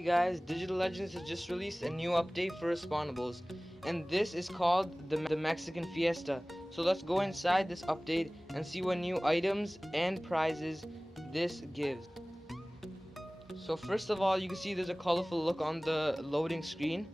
guys, Digital Legends has just released a new update for respawnables, and this is called the, the Mexican Fiesta. So let's go inside this update and see what new items and prizes this gives. So first of all, you can see there's a colorful look on the loading screen,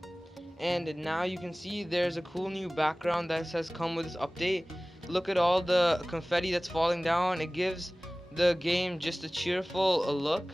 and now you can see there's a cool new background that has come with this update. Look at all the confetti that's falling down. It gives the game just a cheerful look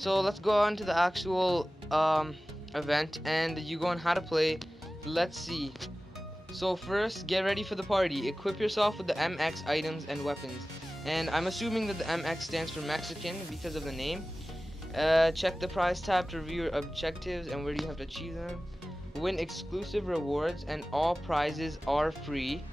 so let's go on to the actual um, event and you go on how to play. Let's see. So first, get ready for the party. Equip yourself with the MX items and weapons. And I'm assuming that the MX stands for Mexican because of the name. Uh, check the prize tab to review your objectives and where you have to achieve them. Win exclusive rewards and all prizes are free.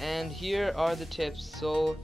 And here are the tips. So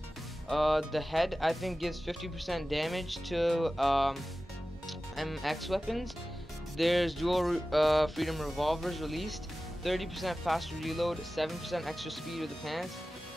uh, the head I think gives 50% damage to um, MX weapons. There's dual uh, freedom revolvers released, 30% faster reload, 7% extra speed with the pants,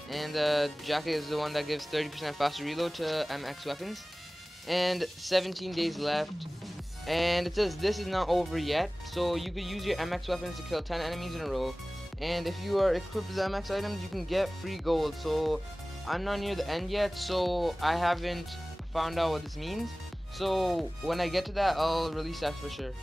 and the uh, jacket is the one that gives 30% faster reload to MX weapons. And 17 days left. And it says this is not over yet, so you could use your MX weapons to kill 10 enemies in a row. And if you are equipped with MX items, you can get free gold. So I'm not near the end yet, so I haven't found out what this means. So when I get to that, I'll release that for sure.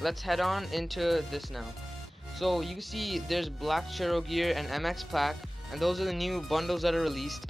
Let's head on into this now. So you can see there's Black Churro Gear and MX Pack, and those are the new bundles that are released.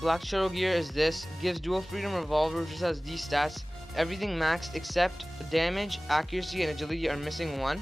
Black Churro Gear is this, gives dual freedom revolver which has these stats. Everything maxed except damage, accuracy, and agility are missing one.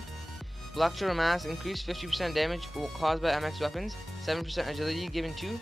Black Churro Mask increased 50% damage caused by MX weapons. 7% agility given to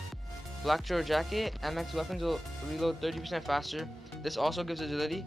Churro Jacket. MX weapons will reload 30% faster. This also gives agility.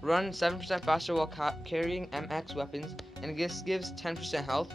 Run 7% faster while ca carrying MX weapons, and this gives 10% health.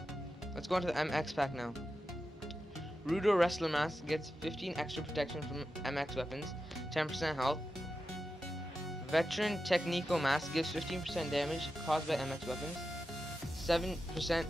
Let's go into the MX pack now. Rudo Wrestler Mask gets 15 extra protection from MX weapons, 10% health. Veteran Technico Mask gives 15% damage caused by MX weapons, 7%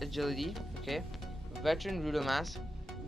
agility. Okay. Veteran Rudo Mask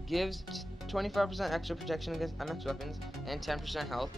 gives 25% extra protection against MX weapons and 10% health.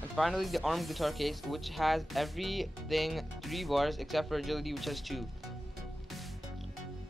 And finally, the Armed Guitar Case, which has everything 3 bars except for Agility, which has 2.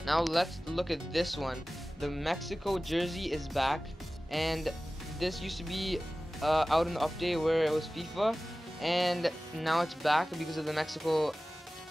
Now let's look at this one. The Mexico jersey is back, and this used to be uh, out in the update where it was FIFA, and now it's back because of the Mexico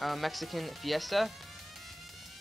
uh, Mexican Fiesta.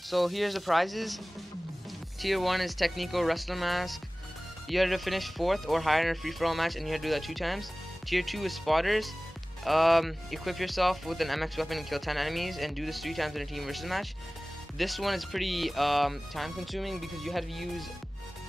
So here's the prizes. Tier 1 is Technico Wrestler Mask. You had to finish 4th or higher in a free-for-all match and you had to do that 2 times. Tier 2 is Spotters. Um, equip yourself with an MX weapon and kill 10 enemies and do this 3 times in a team versus match. This one is pretty um, time consuming because you have to use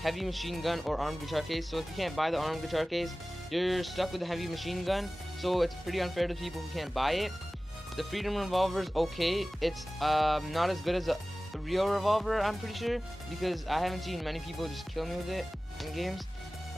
heavy machine gun or armed guitar case. So if you can't buy the armed guitar case, you're stuck with the heavy machine gun. So it's pretty unfair to people who can't buy it. The Freedom Revolver is okay. It's um, not as good as a real revolver, I'm pretty sure, because I haven't seen many people just kill me with it in games.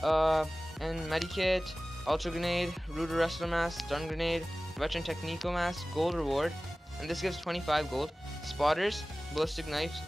Uh, and Medikit, Ultra Grenade, Rudo Wrestler Mask, Stun Grenade, Veteran Technico Mask, Gold Reward, and this gives 25 gold. Spotters, Ballistic Knives,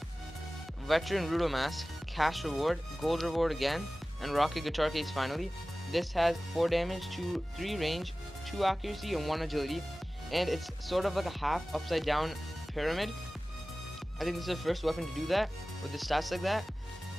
Veteran Rudo Mask, Cash Reward, Gold Reward again, and Rocket Guitar Case finally. This has 4 damage, 2, 3 range, 2 accuracy, and 1 agility, and it's sort of like a half upside down pyramid I think this is the first weapon to do that with the stats like that.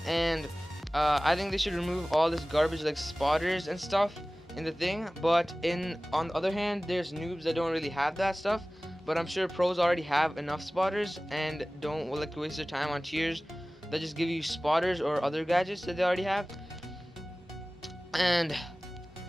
And uh, I think they should remove all this garbage like spotters and stuff in the thing. But in on the other hand, there's noobs that don't really have that stuff. But I'm sure pros already have enough spotters and don't like waste their time on tiers that just give you spotters or other gadgets that they already have. And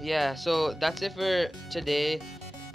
yeah, so that's it for today.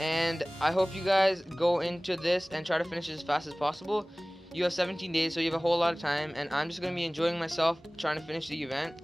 And I hope you guys go into this and try to finish it as fast as possible. You have 17 days, so you have a whole lot of time, and I'm just going to be enjoying myself trying to finish the event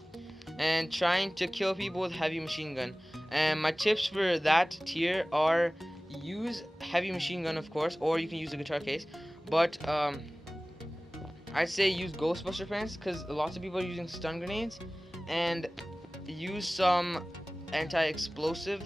and trying to kill people with heavy machine gun. And my tips for that tier are use heavy machine gun, of course, or you can use a guitar case, but um, I'd say use Ghostbuster pants because lots of people are using stun grenades, and use some anti-explosive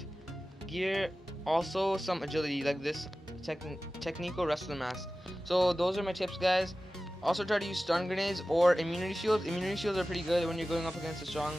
gear, also some agility like this Technico Wrestler Mask. So those are my tips, guys. Also try to use stun grenades or immunity shields. Immunity shields are pretty good when you're going up against a strong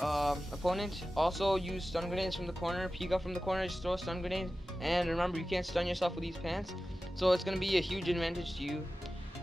um, opponent. Also use stun grenades from the corner, peek up from the corner, just throw a stun grenade. And remember, you can't stun yourself with these pants. So it's going to be a huge advantage to you.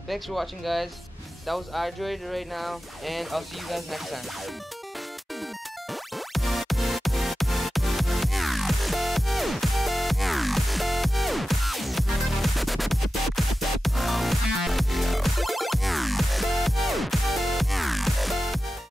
Thanks for watching, guys. That was iDroid right now, and I'll see you guys next time.